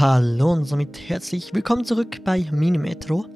Hallo und somit herzlich willkommen zurück bei Minimetro.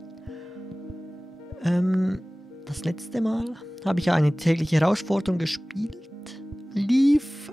Ähm, das letzte Mal habe ich ja eine tägliche Herausforderung gespielt. Lief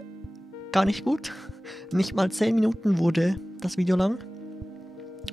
gar nicht gut. Nicht mal 10 Minuten wurde das Video lang.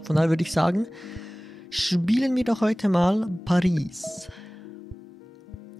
Von daher würde ich sagen, spielen wir doch heute mal Paris.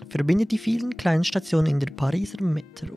Verbindet die vielen kleinen Stationen in der Pariser Metro.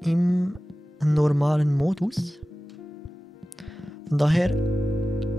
Im normalen Modus. Von daher,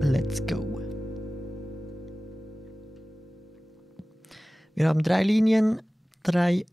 let's go. Wir haben drei Linien, drei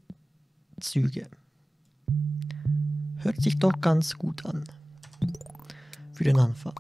Züge. Hört sich doch ganz gut an. Für den Anfang.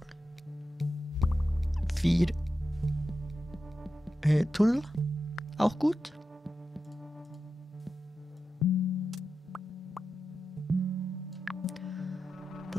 Vier äh, Tunnel, auch gut.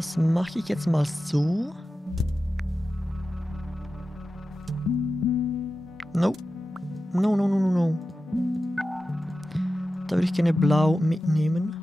Das mache ich jetzt mal so. No. No, no, no, no, no. Da würde ich gerne blau mitnehmen.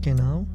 Genau.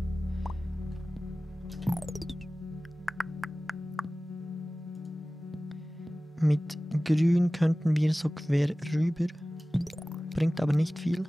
Mit grün könnten wir so quer rüber. Bringt aber nicht viel.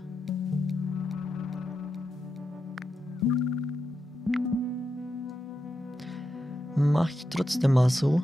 Mache ich trotzdem mal so.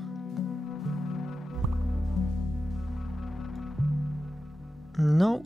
No.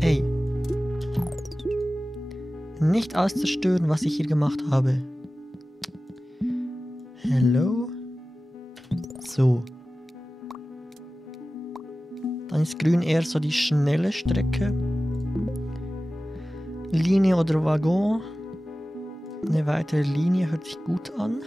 Ey. Nicht alles zerstören, was ich hier gemacht habe. Grün eher so die schnelle Strecke. Linie oder Waggon. Eine weitere Linie hört sich gut an.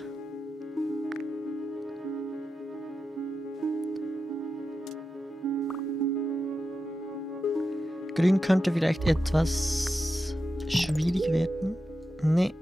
Grün könnte vielleicht etwas schwierig werden. Nee.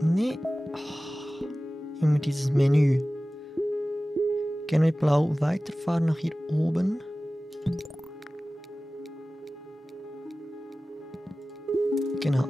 Nee. Oh, immer dieses Menü. Gerne mit Blau weiterfahren nach hier oben. Genau.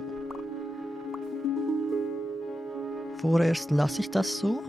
Vorerst lasse ich das so.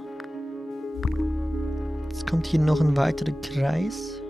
Jetzt kommt hier noch ein weiterer Kreis.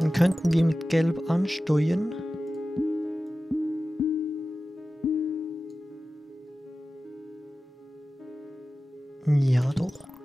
Den könnten wir mit Gelb ansteuern. Ja, doch.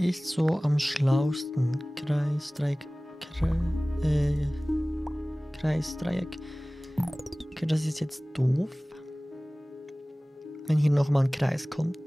Ist so am schlausten. Kreis, Dreieck, Kreis, äh, Kreis, Dreieck. Okay, das ist jetzt doof. Wenn hier nochmal ein Kreis kommt.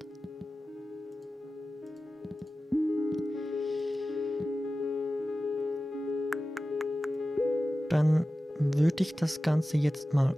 Dann würde ich das Ganze jetzt mal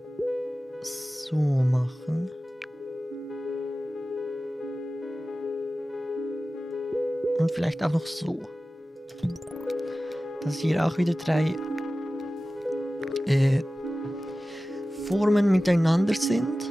so machen. Und vielleicht auch noch so. Dass hier auch wieder drei äh, Formen miteinander sind.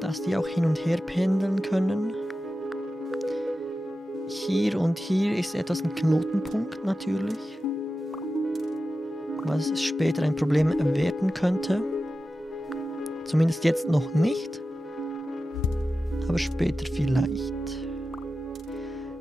Dass die auch hin und her pendeln können. Hier und hier ist etwas ein Knotenpunkt natürlich. Was später ein Problem werden könnte. Zumindest jetzt noch nicht. Aber später vielleicht.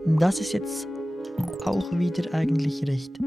Das ist jetzt auch wieder eigentlich recht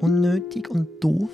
unnötig und doof.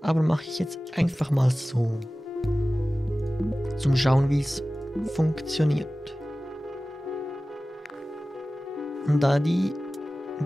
Aber mache ich jetzt einfach mal so. Zum Schauen, wie es funktioniert. Und da die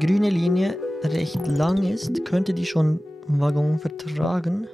grüne Linie recht lang ist, könnte die schon Waggon vertragen,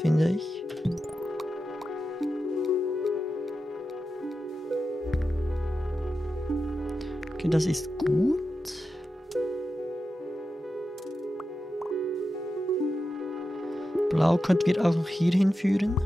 finde ich. Okay, das ist gut. Blau könnten wir auch noch hier hinführen.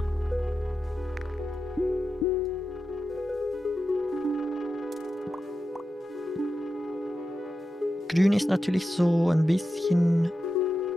Grün ist natürlich so ein bisschen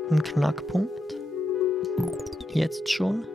ein Knackpunkt. Jetzt schon.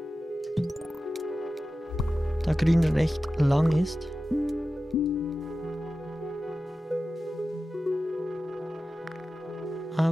Da Grün recht lang ist.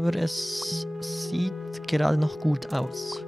Aber es sieht gerade noch gut aus.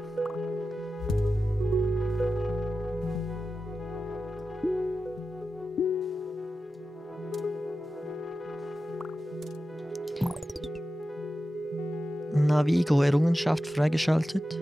Navigo Errungenschaft freigeschaltet.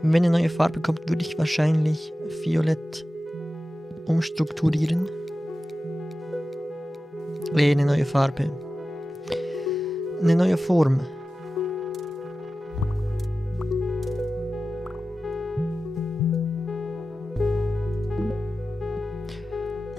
Wenn eine neue Farbe kommt, würde ich wahrscheinlich Violett umstrukturieren. Nee, eine neue Farbe. Eine neue Form.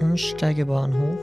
Umsteigebahnhof.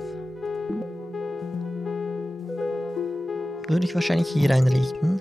Würde ich wahrscheinlich hier einrichten.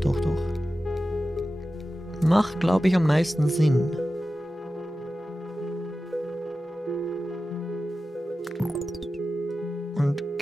Doch, doch. Macht, glaube ich, am meisten Sinn.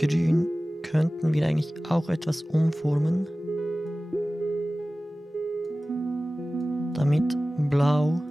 Grün könnten wir eigentlich auch etwas umformen. Damit blau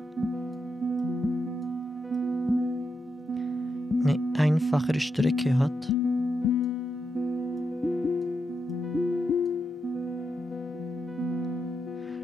eine einfachere Strecke hat.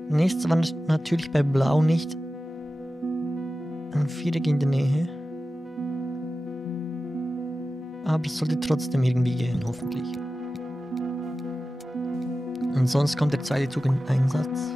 Nächstes war natürlich bei Blau nicht ein Viereck in der Nähe. Aber es sollte trotzdem irgendwie gehen, hoffentlich. Und sonst kommt der zweite Zug in Einsatz.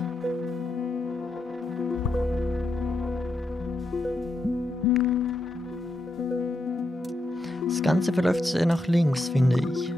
Das Ganze verläuft sehr nach links, finde ich.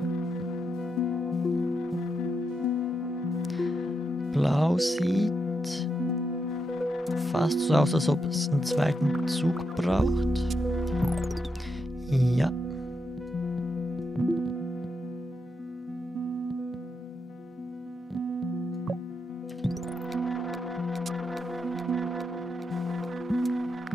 Blau sieht fast so aus, als ob es einen zweiten Zug braucht.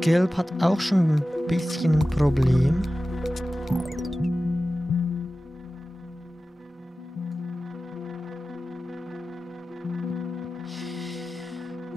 Gelb hat auch schon ein bisschen ein Problem.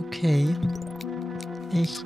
Okay. Ich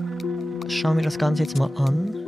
schaue mir das Ganze jetzt mal an.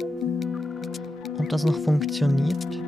Ob das noch funktioniert.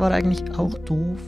Zwar eigentlich auch doof,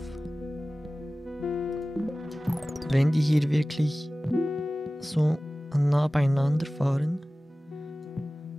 wenn die hier wirklich so nah beieinander fahren.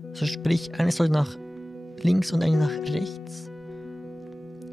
Also sprich, eine soll nach links und eine nach rechts.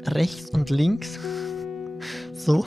Rechts und links. so.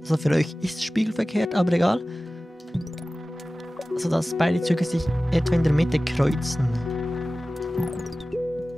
Also für euch ist spiegelverkehrt, aber egal. Also dass beide Züge sich etwa in der Mitte kreuzen.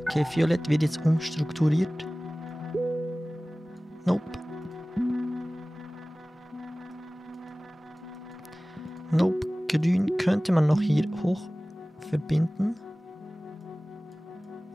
Okay, Violett wird jetzt umstrukturiert. Könnte man noch hier hoch verbinden.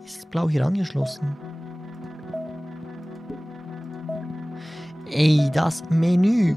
Ist Blau hier angeschlossen? Ey, das Menü!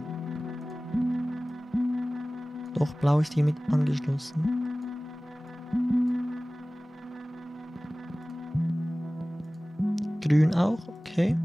Doch, Blau ist hiermit angeschlossen. Grün auch, okay.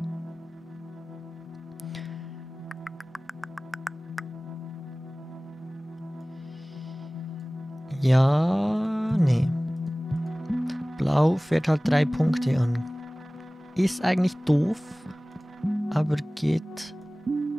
Ja, nee. Blau fährt halt drei Punkte an. Ist eigentlich doof, aber geht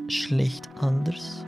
schlecht anders.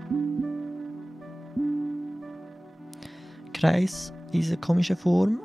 Kreis, diese komische Form.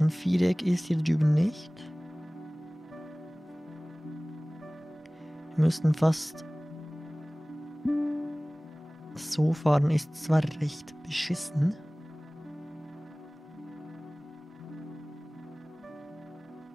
Ein Viereck ist hier drüben nicht. Wir müssten fast so fahren ist zwar recht beschissen.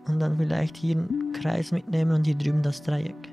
Und dann vielleicht hier einen Kreis mitnehmen und hier drüben das Dreieck.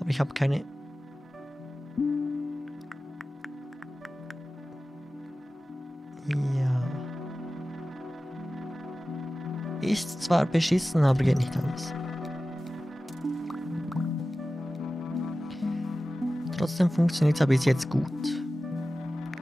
Aber ich habe keine Ja. Ist zwar beschissen, aber geht nicht anders. Trotzdem funktioniert es aber bis jetzt gut.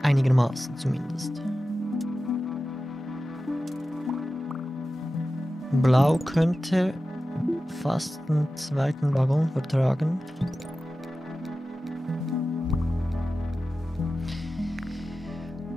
Einigermaßen zumindest. Blau könnte fast einen zweiten Waggon vertragen.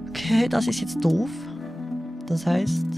Okay, das ist jetzt doof. Das heißt,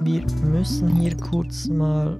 wir müssen hier kurz mal...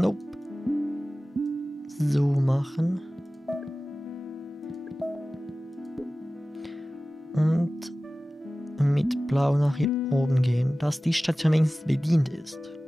Nope. So machen. Und mit Blau nach hier oben gehen, dass die Station wenigstens bedient ist.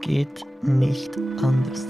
Geht nicht anders.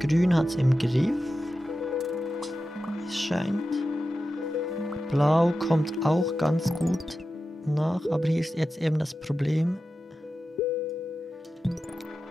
Grün hat es im Griff. Es scheint. Blau kommt auch ganz gut nach, aber hier ist jetzt eben das Problem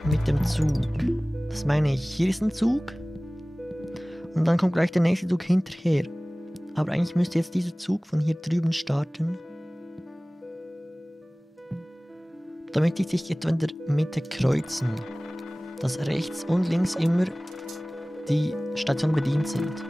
mit dem Zug. Das meine ich. Hier ist ein Zug. Und dann kommt gleich der nächste Zug hinterher. Aber eigentlich müsste jetzt dieser Zug von hier drüben starten. Damit die sich etwa in der Mitte kreuzen. Dass rechts und links immer die Station bedient sind.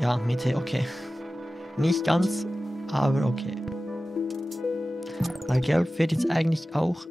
Ja, Mitte, okay. Nicht ganz, aber okay. Weil Gelb fährt jetzt eigentlich auch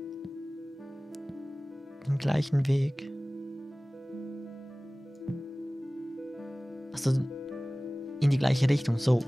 den gleichen Weg. Also in die gleiche Richtung, so.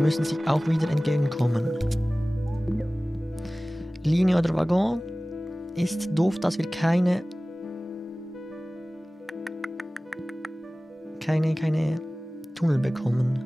Müssen sich auch wieder entgegenkommen. Linie oder Waggon ist doof, dass wir keine keine keine Tunnel bekommen.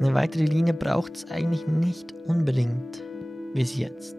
Eine weitere Linie braucht es eigentlich nicht unbedingt bis jetzt.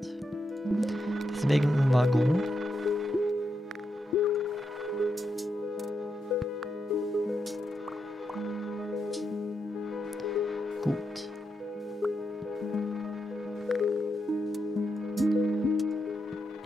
Deswegen ein Waggon. Gut.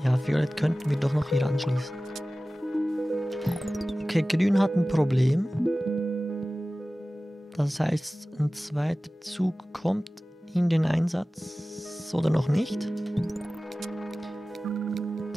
Ja, Violett könnten wir doch noch hier anschließen. Okay, Grün hat ein Problem. Das heißt, ein zweiter Zug kommt in den Einsatz oder noch nicht.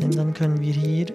Denn dann können wir hier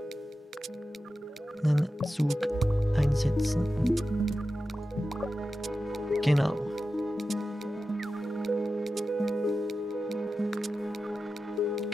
einen Zug einsetzen. Genau.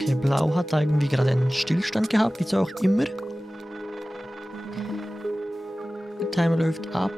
Okay, Blau hat da irgendwie gerade einen Stillstand gehabt, wieso auch immer. Der Timer läuft ab.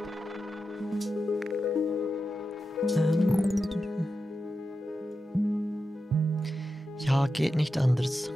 Ähm ja, geht nicht anders.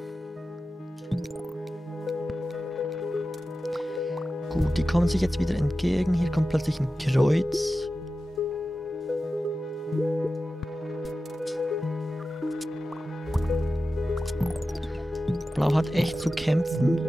Gut, die kommen sich jetzt wieder entgegen. Hier kommt plötzlich ein Kreuz. Blau hat echt zu kämpfen.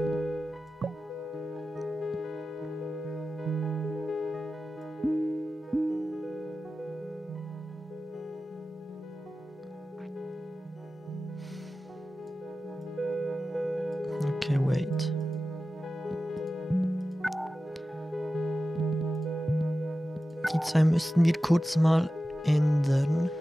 Die zwei müssten wir kurz mal ändern.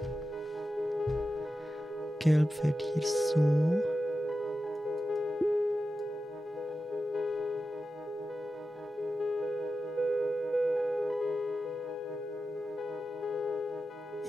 Gelb fährt hier so.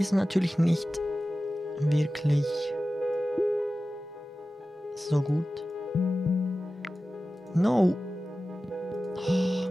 Ist natürlich nicht wirklich so gut. No. Oh.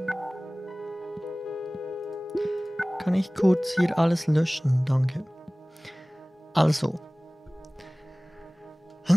Kann ich kurz hier alles löschen? Danke. Also.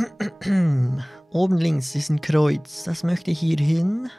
Oben links ist ein Kreuz. Das möchte ich hier hin.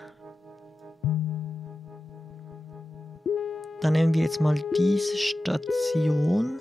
Dann nehmen wir jetzt mal diese Station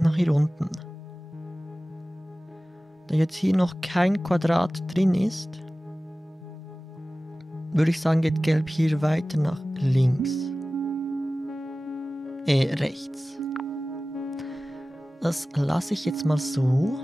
nach hier unten. Da jetzt hier noch kein Quadrat drin ist, würde ich sagen, geht Gelb hier weiter nach links. Äh, rechts. Das lasse ich jetzt mal so.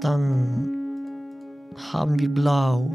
Dann haben wir Blau.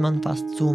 Müsste man fast so.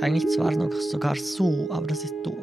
Eigentlich zwar noch sogar so, aber das ist doof.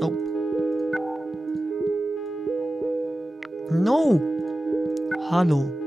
Oh. No! Hallo.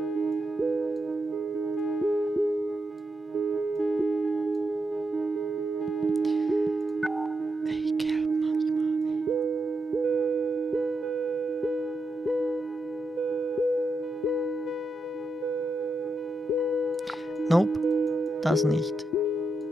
Das nicht.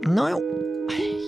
No! Ey,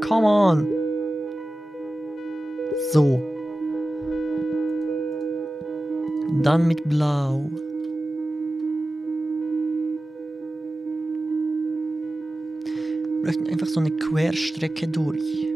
come on! So. Dann mit Blau. Wir möchten einfach so eine Querstrecke durch.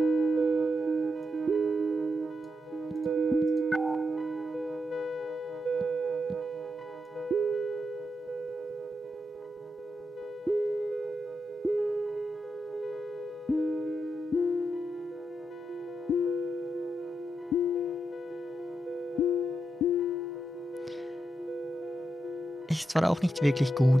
Zwar auch nicht wirklich gut.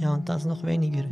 Ja, und das noch weniger.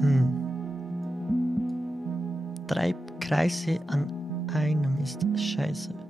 Hm. Drei Kreise an einem ist scheiße.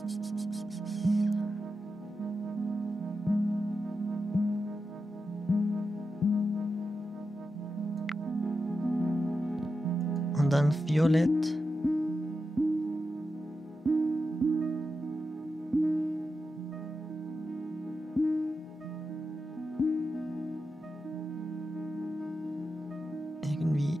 Irgendwie.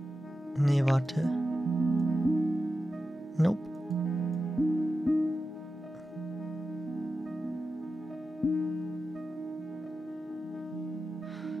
Nee, warte. Nope.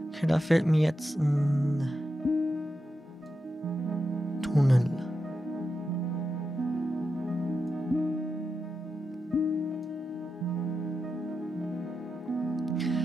Okay, da fehlt mir jetzt ein Tunnel.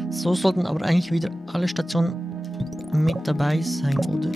So sollten aber eigentlich wieder alle Stationen mit dabei sein, oder?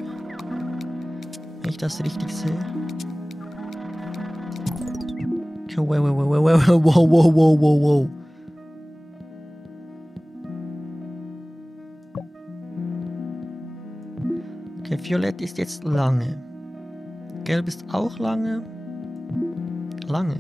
Das richtig sehe. Wow, wow, wow, wow, wow, wow, wow, wow, wow. Okay, Violett ist jetzt lange. Gelb ist auch lange. Lange.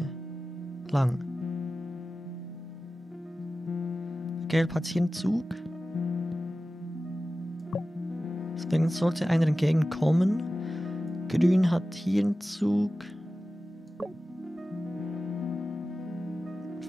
Lang. Gelb hat hier einen Zug. Deswegen sollte einer entgegenkommen. Grün hat hier einen Zug.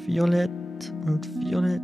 Violett und Violett.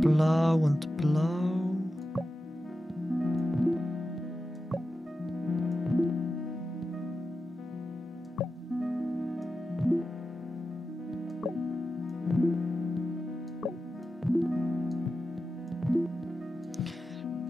Blau und Blau.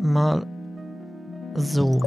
Mal so.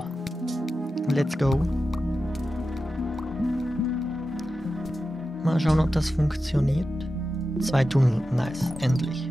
Let's go. Mal schauen, ob das funktioniert. Zwei Tunnel, nice, endlich.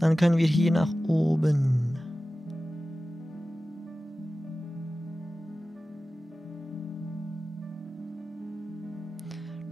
Dann können wir hier nach oben.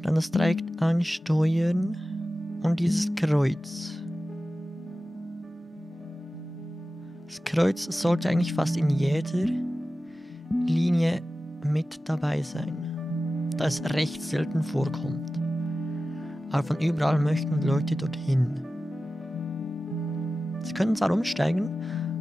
Dann das Dreieck ansteuern und dieses Kreuz. Das Kreuz sollte eigentlich fast in jeder Linie mit dabei sein, da es recht selten vorkommt. Aber von überall möchten Leute dorthin. Sie können zwar umsteigen,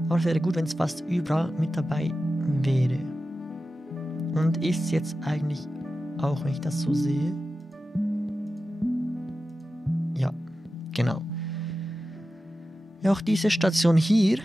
aber es wäre gut, wenn es fast überall mit dabei wäre. Und ist jetzt eigentlich auch, wenn ich das so sehe. Ja, genau. Ja, auch diese Station hier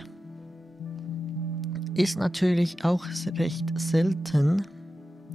ist natürlich auch recht selten,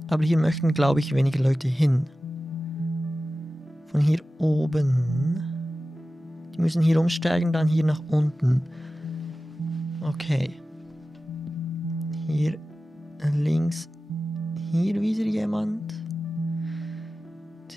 aber hier möchten, glaube ich, wenige Leute hin. Von hier oben. Die müssen hier umsteigen, dann hier nach unten. Okay. Hier links. Hier wieder jemand.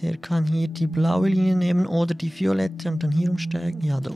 Der kann hier die blaue Linie nehmen oder die violette und dann hier umsteigen. Ja, doch.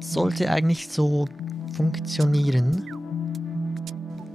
Sollte eigentlich so funktionieren.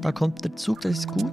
Da kommt der Zug, das ist gut.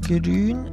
Grün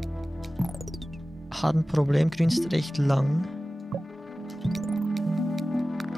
hat ein Problem. Grün ist recht lang.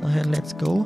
Daher let's go.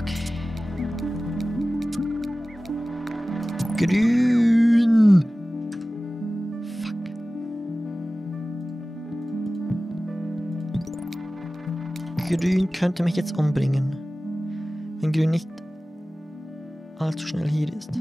Okay. Grün. Grün könnte mich jetzt umbringen. Wenn Grün nicht allzu schnell hier ist.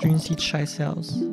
Grün sieht scheiße aus.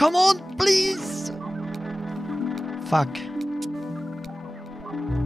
Come on, please! Fuck.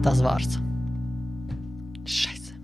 Das war's. Scheiße.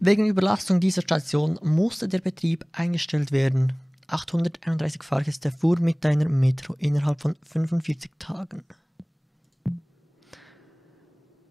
Wegen Überlastung dieser Station musste der Betrieb eingestellt werden. 831 Fahrgäste fuhren mit einer Metro innerhalb von 45 Tagen.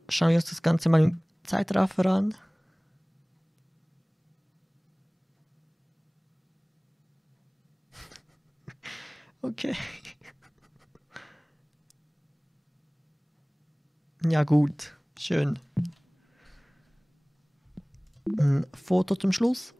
Schauen wir uns das Ganze mal im Zeitraffer an. Okay. Ja gut, schön. Ein Foto zum Schluss.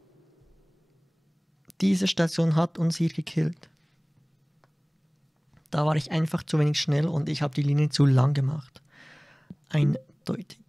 Diese Station hat uns hier gekillt. Da war ich einfach zu wenig schnell und ich habe die Linie zu lang gemacht. Eindeutig.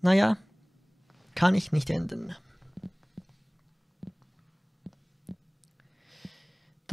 Naja, kann ich nicht ändern.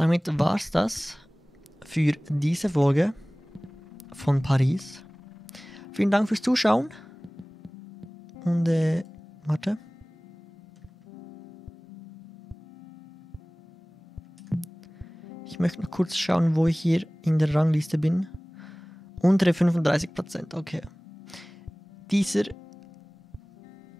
Damit war's das für diese Folge von Paris. Vielen Dank fürs Zuschauen. Und äh, warte. Ich möchte noch kurz schauen, wo ich hier in der Rangliste bin. Untere 35%, okay. Dieser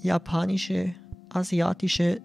japanische, asiatische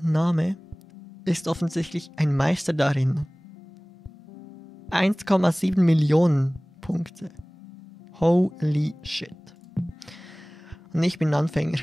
Name ist offensichtlich ein Meister darin. 1,7 Millionen Punkte. Holy shit. Und ich bin Anfänger.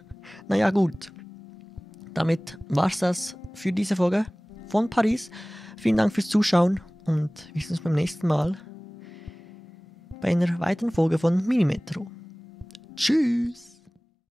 naja, gut. Damit war's das für diese Folge von Paris. Vielen Dank fürs Zuschauen und wir sehen uns beim nächsten Mal bei einer weiteren Folge von Minimetro. Tschüss!